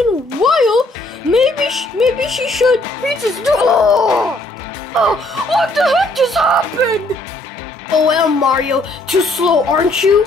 in a while. Maybe, sh maybe she should. He just. Oh! oh, what the heck just happened? Oh well, Mario, too slow, aren't you?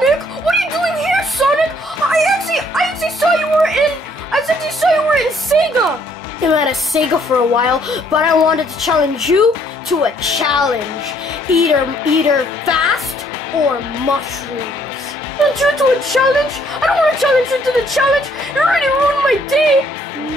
Nick, what are you doing here, Sonic? I actually, I actually saw you were in. I actually saw you were in Sega. I'm at a Sega for a while, but I wanted to challenge you to a challenge. Either, either fast or mushrooms. Challenge you to a challenge? I don't want to challenge you to the challenge. You already ruined my day.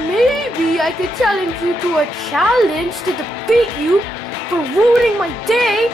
Maybe I could challenge you to a challenge to defeat you for ruining my day.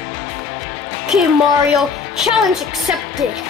Okay, Mario, challenge accepted.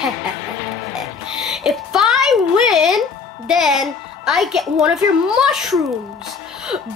if I win, then I get one of your mushrooms.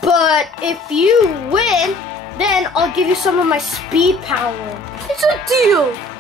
But if you win, then I'll give you some of my speed power. It's a deal.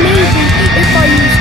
Maybe if I use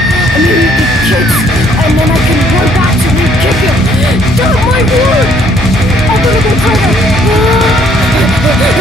and then I can back to kick. That might work. I'm gonna go try that. Actually.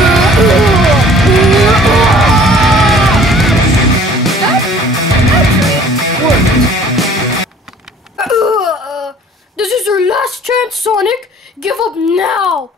This is your last chance, Sonic. Give up now.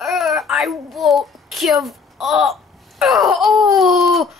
Uh, I won't give up. Oh,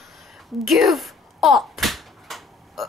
give up.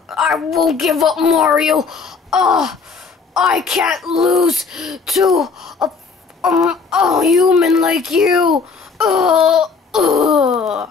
I won't give up, Mario. Oh, I can't lose to a, um, a human like you. Uh, uh.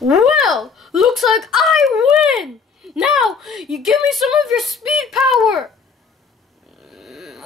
Well, looks like I win. Now, you give me some of your speed power.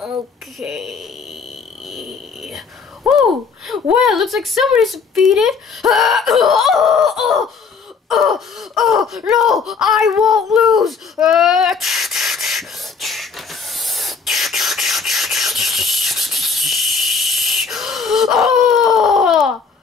Okay. Oh, well, looks like somebody's defeated. Uh, oh, oh, oh, no, I won't lose. Uh,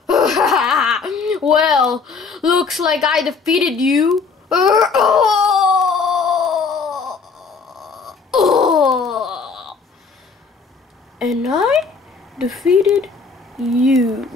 well, looks like I defeated you. Uh, Uh, oh, oh. And I defeated you.